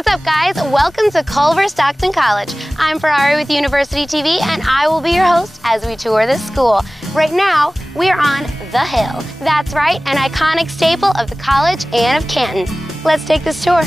What's up, guys? Welcome to Culver Stockton College. I'm Ferrari with University TV, and I will be your host as we tour this school. Right now, we are on The Hill. That's right, an iconic staple of the college and of Canton. Let's take this tour.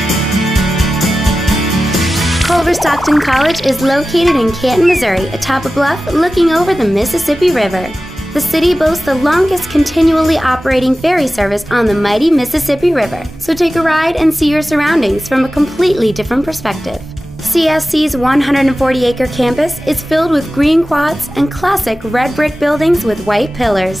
Culver Stockton College is located in Canton, Missouri, atop a bluff looking over the Mississippi River. The city boasts the longest continually operating ferry service on the mighty Mississippi River, so take a ride and see your surroundings from a completely different perspective. CSC's 140 acre campus is filled with green quads and classic red brick buildings with white pillars.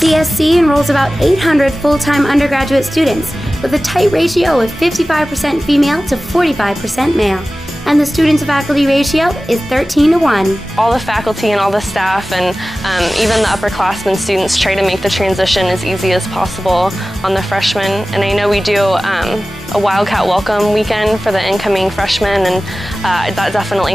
CSC enrolls about 800 full time undergraduate students with a tight ratio of 55% female to 45% male and the student to faculty ratio is 13 to 1. All the faculty and all the staff and um, even the upperclassmen students try to make the transition as easy as possible on the freshmen. And I know we do um, a Wildcat welcome weekend for the incoming freshmen, and uh, that definitely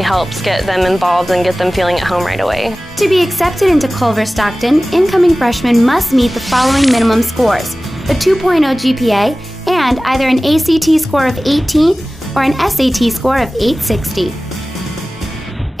helps get them involved and get them feeling at home right away. To be accepted into Culver Stockton, incoming freshmen must meet the following minimum scores a 2.0 GPA and either an ACT score of 18 or an SAT score of 860.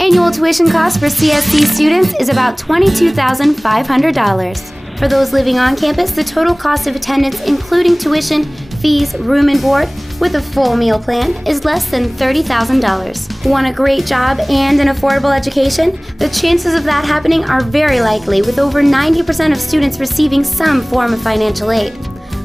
Annual tuition cost for CSC students is about $22,500. For those living on campus, the total cost of attendance, including tuition, fees, room and board, with a full meal plan is less than $30,000. Want a great job and an affordable education? The chances of that happening are very likely, with over 90% of students receiving some form of financial aid.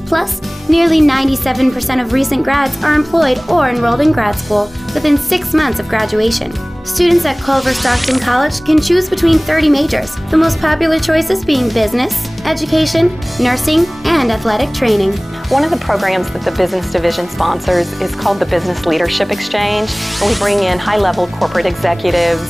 Plus, nearly 97% of recent grads are employed or enrolled in grad school within six months of graduation. Students at Culver Stockton College can choose between 30 majors, the most popular choices being business, education, nursing, and athletic training. One of the programs that the Business Division sponsors is called the Business Leadership Exchange, we bring in high-level corporate executives,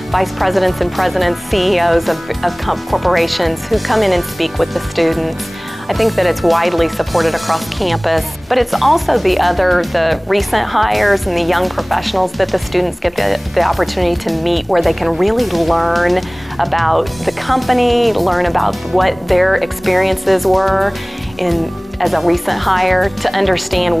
vice presidents and presidents, CEOs of, of corporations who come in and speak with the students. I think that it's widely supported across campus, but it's also the other, the recent hires and the young professionals that the students get the, the opportunity to meet where they can really learn about the company, learn about what their experiences were in as a recent hire to understand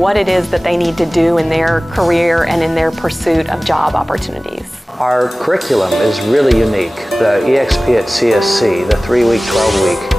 what it is that they need to do in their career and in their pursuit of job opportunities. Our curriculum is really unique. The EXP at CSC, the three-week, 12-week,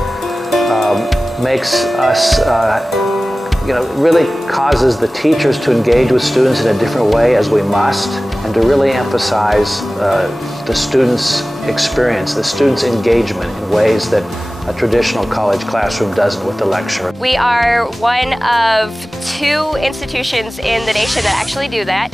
um, makes us, uh, you know, really causes the teachers to engage with students in a different way as we must, and to really emphasize uh, the students' experience, the students' engagement in ways that a traditional college classroom doesn't with the lecture. We are one of two institutions in the nation that actually do that.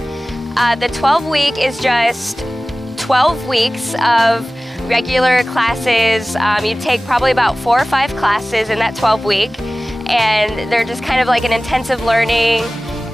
Uh, the 12 week is just 12 weeks of regular classes. Um, you take probably about four or five classes in that 12 week, and they're just kind of like an intensive learning.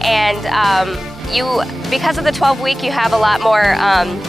And um, you, because of the 12 week, you have a lot more um,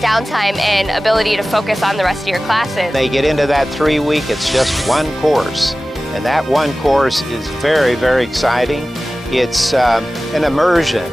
downtime and ability to focus on the rest of your classes. They get into that three week, it's just one course. And that one course is very, very exciting. It's um, an immersion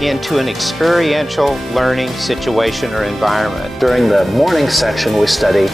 into an experiential learning situation or environment. During the morning section, we study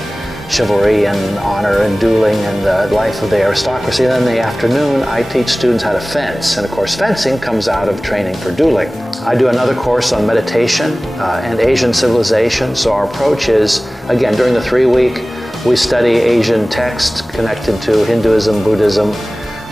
chivalry and honor and dueling and the life of the aristocracy. Then in the afternoon, I teach students how to fence. And of course, fencing comes out of training for dueling. I do another course on meditation uh, and Asian civilization. So our approach is, again, during the three week, we study Asian texts connected to Hinduism, Buddhism,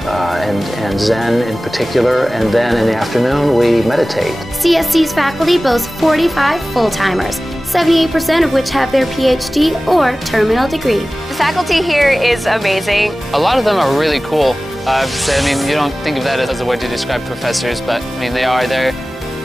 uh, and, and Zen in particular, and then in the afternoon we meditate. CSC's faculty boasts 45 full-timers, 78% of which have their PhD or terminal degree. The faculty here is amazing. A lot of them are really cool. I have to say, I mean, you don't think of that as a way to describe professors, but I mean, they are. They're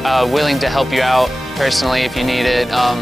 uh, willing to help you out personally if you need it. Um,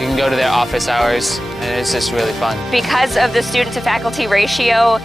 you can go to their office hours, and it's just really fun. Because of the student to faculty ratio,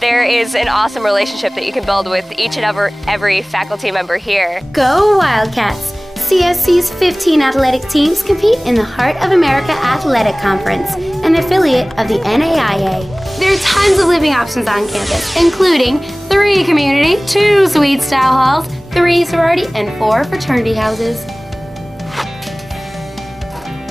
there is an awesome relationship that you can build with each and every, every faculty member here. Go Wildcats! CSC's 15 athletic teams compete in the Heart of America Athletic Conference, an affiliate of the NAIA. There are tons of living options on campus, including three community, two suite style halls, three sorority, and four fraternity houses.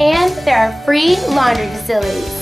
And there are free laundry facilities.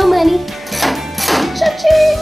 No money. Cha-ching!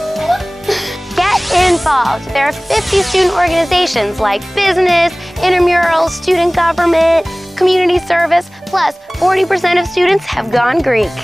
Get involved. There are 50 student organizations like business, intramural, student government, community service, plus 40% of students have gone Greek.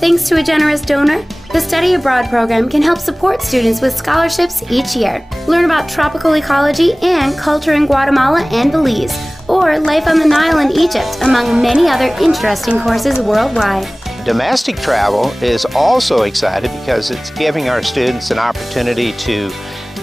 Thanks to a generous donor, the Study Abroad program can help support students with scholarships each year. Learn about tropical ecology and culture in Guatemala and Belize, or life on the Nile in Egypt, among many other interesting courses worldwide. Domestic travel is also excited because it's giving our students an opportunity to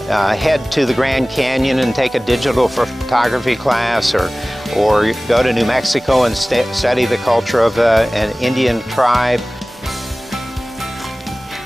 uh, head to the Grand Canyon and take a digital photography class or, or go to New Mexico and st study the culture of uh, an Indian tribe.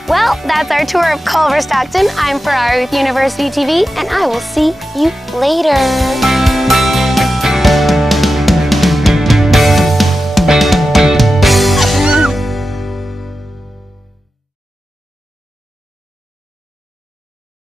Well, that's our tour of Culver Stockton. I'm Ferrari with University TV, and I will see you later.